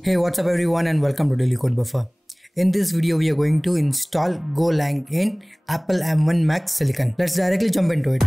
Hey what's up everyone and welcome to Daily Code Buffer. In this video we are going to install Golang in Apple M1 Max Silicon. Let's directly jump into it.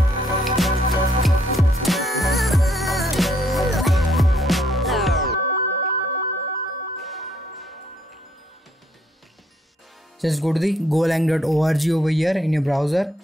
Just go to the golang.org over here in your browser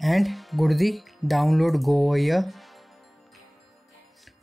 and go to the download go over here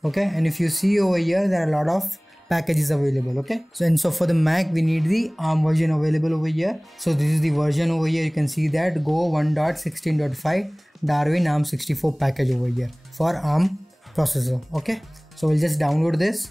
okay and if you see over here there are a lot of packages available okay? So and so for the mac we need the arm version available over here. So this is the version over here. You can see that go 1.16.5 darwin arm 64 package over here for arm processor okay? So we'll just download this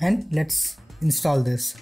and let's install this.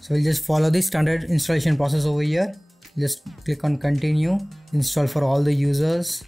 So we'll just follow the standard installation process over here. Just click on continue install for all the users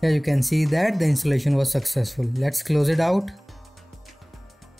here you can see that the installation was successful. Let's close it out.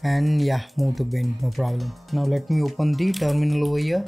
And yeah move to bin no problem. Now let me open the terminal over here.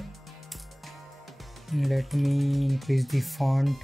Let me increase the font.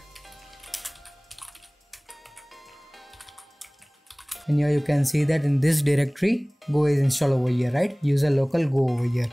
And here you can see that in this directory go is installed over here right? User local go over here.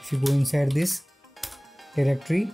If you go inside this directory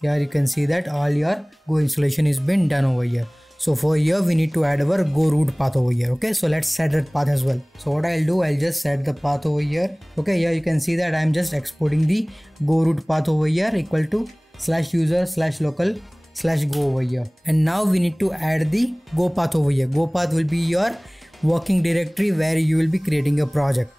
here you can see that all your go installation is been done over here so for here we need to add our go root path over here okay? So let's set that path as well. So what i'll do i'll just set the path over here okay? Here you can see that i'm just exporting the go root path over here equal to slash user slash local slash go over here. And now we need to add the go path over here. Go path will be your working directory where you will be creating a project.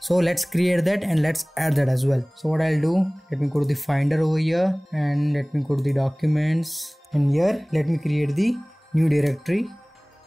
So let's create that and let's add that as well. So what i'll do let me go to the finder over here and let me go to the documents. And here let me create the new directory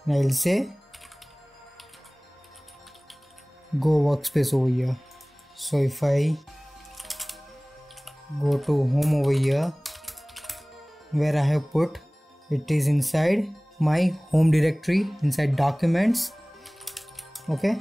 and I'll say go workspace over here. So if I go to home over here where I have put it is inside my home directory inside documents okay?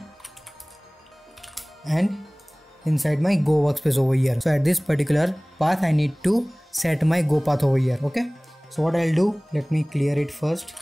And inside my go workspace over here. So at this particular path I need to set my go path over here okay so what I'll do let me clear it first.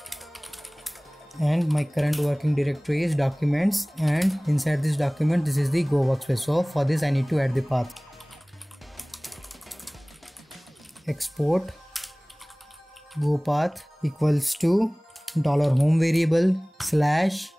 And my current working directory is documents and inside this document this is the go workspace. So for this I need to add the path. Export. Go path equals to dollar home variable slash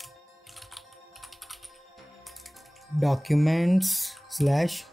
documents slash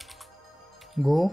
go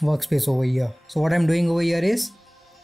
workspace over here. So what i'm doing over here is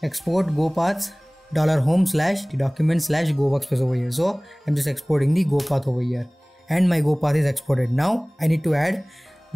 export go paths dollar home slash the document slash go workspace over here. So i'm just exporting the go path over here. And my go path is exported. Now i need to add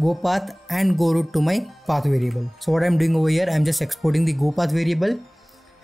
go path and go root to my path variable. So what i'm doing over here i'm just exporting the go path variable.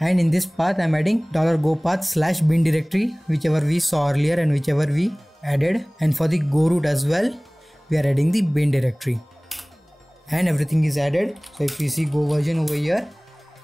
And in this path i'm adding dollar go path slash bin directory whichever we saw earlier and whichever we added. And for the go root as well we are adding the bin directory and everything is added. So if you see go version over here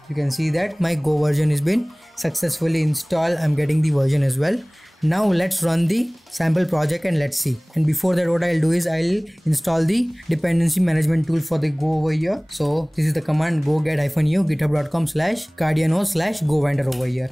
you can see that my go version has been successfully installed. I'm getting the version as well. Now let's run the sample project and let's see. And before that what i'll do is i'll install the dependency management tool for the go over here. So this is the command go get hyphen u github.com slash kardianos slash go vendor over here.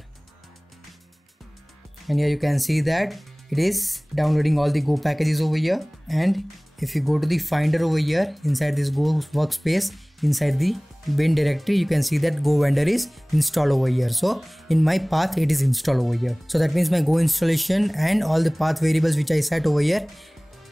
And here you can see that it is downloading all the go packages over here. And if you go to the finder over here inside this go workspace inside the bin directory you can see that go vendor is installed over here. So in my path it is installed over here. So that means my go installation and all the path variables which i set over here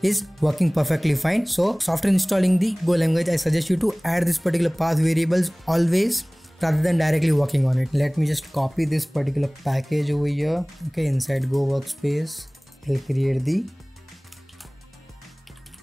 is working perfectly fine. So after installing the go language i suggest you to add this particular path variables always rather than directly working on it. Let me just copy this particular package over here. Okay inside go workspace i'll create the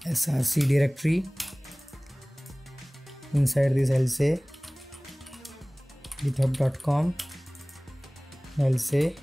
src directory inside this I'll say github.com I'll say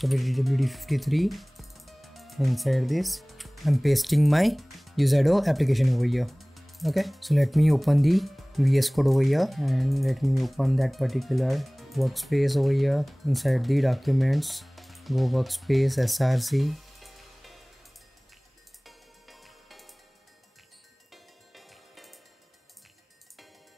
wd53 inside this I'm pasting my Usado application over here. Okay so let me open the VS code over here and let me open that particular workspace over here inside the documents go workspace src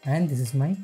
and this is my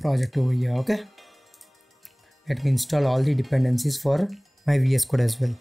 project over here okay? Let me install all the dependencies for my VS Code as well.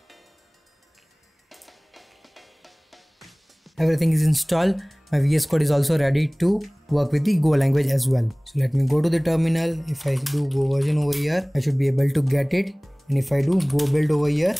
Everything is installed. My VS Code is also ready to work with the Go language as well. So let me go to the terminal. If I do Go version over here I should be able to get it and if I do Go build over here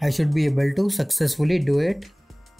I should be able to successfully do it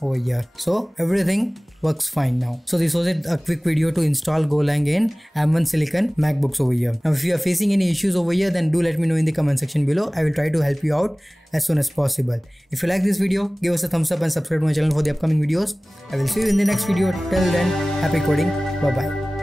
over here. So everything works fine now. So this was it, a quick video to install golang in m1 silicon macbooks over here. Now if you are facing any issues over here then do let me know in the comment section below. I will try to help you out as soon as possible. If you like this video give us a thumbs up and subscribe to my channel for the upcoming videos. I will see you in the next video. Till then happy coding. Bye bye